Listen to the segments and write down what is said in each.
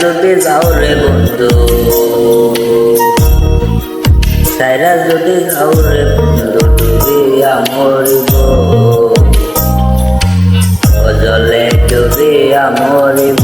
যদি যাও রে বন্ধু। সাইরা যদি যাও রে বন্ধু ডুবিয়া মরিব জলে ডুবিয়া মরিব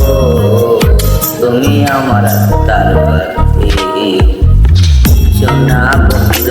তুমি আমার তার সোনা বন্ধু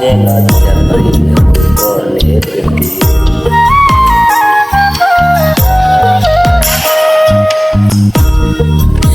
সমাজে লজ্জা করিলেও বলে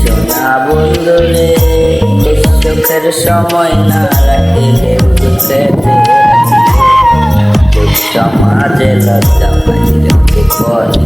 সোনা বন্ধু রে সুখের সময় না রাখিও দুঃখ সমাজে লজ্জা পাইলেও বলে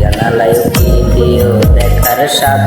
জানালায় কি দিও দেখার স্বাদ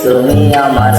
তুমি আমার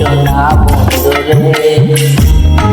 সোনা বন্ধু রে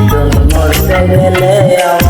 তুমি মরতে গেলে আমার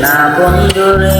সোনা বন্ধুরে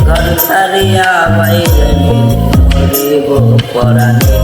ঘর ছাড়িয়া বাইরে মরিব পরাণে।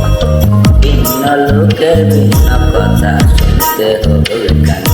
ভিন্ন লোকের ভিন্ন কথা শুনতে হবে কানে?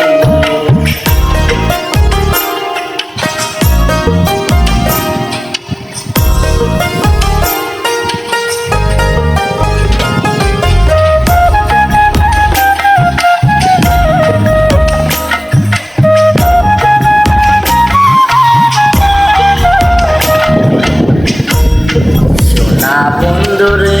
সোনা বন্ধু রে,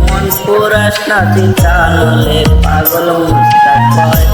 মন পুরাস না চিন্তা নলে পাগল মুস্তা কয়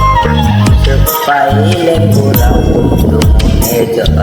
সুখ পাইলে পুরা বন্ধু মনে যত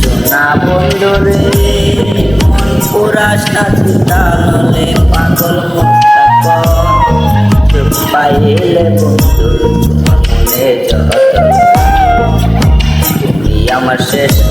সোনা বন্ধু রে, মন পুরাস না চিন্তা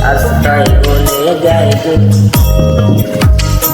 আস্তায় বলে যাই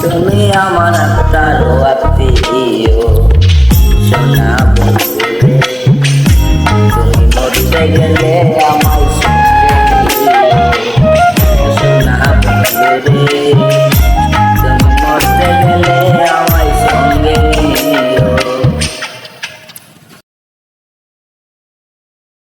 তুমি আমার আত্মারও আত্মীয় সোনা